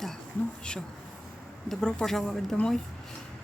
Так, ну що, добро пожаловать домой,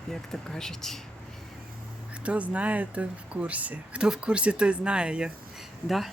як то кажуть. Хто знає, той в курсі. Хто в курсі, той знає. Я... Да?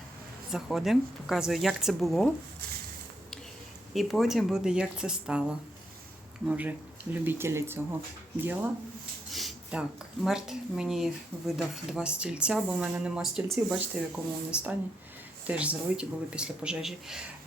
Заходимо, показую, як це було. І потім буде, як це стало. Може, любителі цього діла. Так, Мерт мені видав два стільця, бо в мене нема стільців, бачите, в якому вони стані. Теж залиті були після пожежі.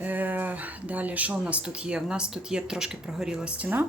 Е, далі, що у нас тут є? У нас тут є трошки прогоріла стіна.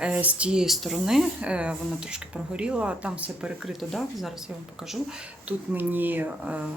Е, з тієї сторони е, вона трошки прогоріла, там все перекрито дах. Зараз я вам покажу. Тут мені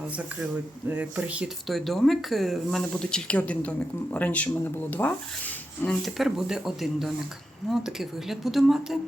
закрили перехід в той домик. В мене буде тільки один домик. Раніше в мене було два. Тепер буде один домик. Ну, такий вигляд буде мати.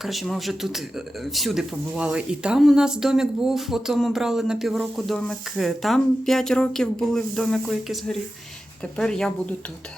Коротше, ми вже тут е, всюди побували. І там у нас домик був, ото ми брали на півроку домик. е, Там 5 років були в домику, який згорів. Тепер я буду тут.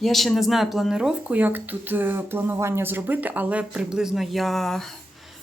Я ще не знаю планировку, як тут е, планування зробити, але приблизно я,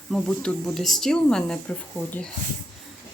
мабуть, тут буде стіл у мене при вході.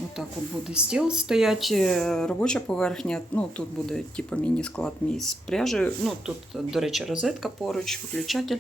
Отак от буде стіл стоять, е, робоча поверхня. Ну, тут буде типу міні-склад мій з пряжею. Ну, тут, до речі, розетка поруч, виключатель.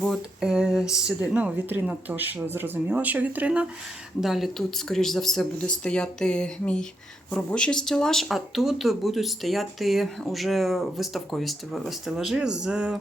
От, е, сюди, ну, вітрина тож зрозуміла, що вітрина. Далі тут, скоріш за все, буде стояти мій робочий стелаж, а тут будуть стояти уже виставкові стел- стелажі з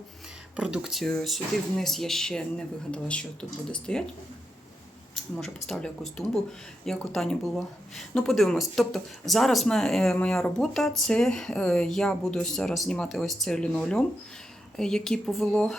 продукцією. Сюди вниз я ще не вигадала, що тут буде стояти. Може, поставлю якусь тумбу, як у Тані було. Ну, подивимось. Тобто, зараз е, моя робота це е, я буду зараз знімати ось цей лінолеум, е, який повело,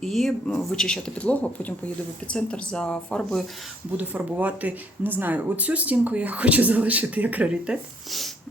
і вичищати підлогу, потім поїду в епіцентр за фарбою, буду фарбувати. Не знаю, оцю стінку я хочу залишити як раритет,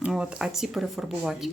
от, а ці перефарбувати.